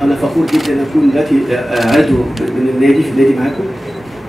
فخور جدا أكون دلوقتي آه، عضو من النادي في النادي معاكم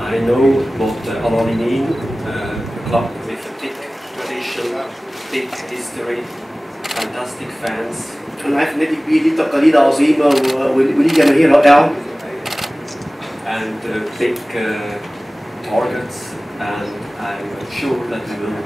I know what uh, Alani mean, uh, a club with a thick tradition, big history, fantastic fans, أنا عارف النادي كبير ليه تقاليد عظيمة وليه جماهير رائعة. And uh, big uh, targets, and I'm sure that we will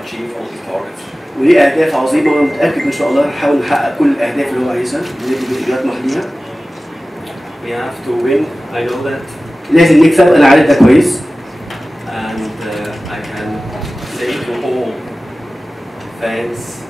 achieve all these targets. وليه أهداف عظيمة وأنا متأكد إن شاء الله هنحاول نحقق كل الأهداف اللي هو عايزها. النادي بيطمح ليها We have to win, I know that, لازم نكسب انا عارف ده كويس and uh, I can say to all fans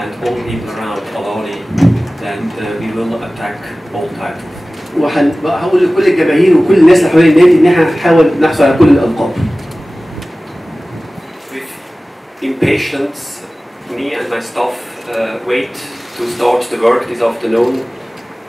and all people around Alani that uh, we will attack all titles. وهقول لكل الجماهير وكل الناس اللي حوالين النادي ان احنا هنحاول نحصل على كل الالقاب With impatience, me and my staff uh, wait to start the work this afternoon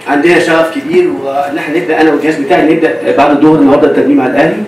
عندنا شغف كبير وان إحنا نبدأ أنا والجهاز بتاعي نبدأ بعد الظهر النهارده التدريب على الأهلي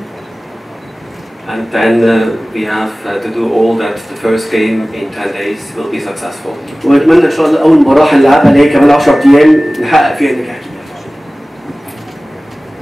and then uh, we have uh, to do all that the first game in 10 days will be successful. ونتمنى إن شاء الله أول مباراة هنلعبها اللي هي كمان 10 أيام نحقق فيها النجاح كبير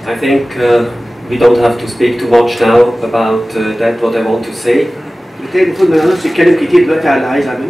I think uh, we don't have to speak too much now about uh, that what I want to say. بالتالي المفروض ما نقعدش نتكلم كتير دلوقتي على اللي عايز اعمله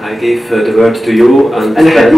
I gave uh, the word to you and أنا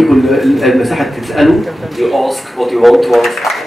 المساحة تسألوا. You ask what you want to ask.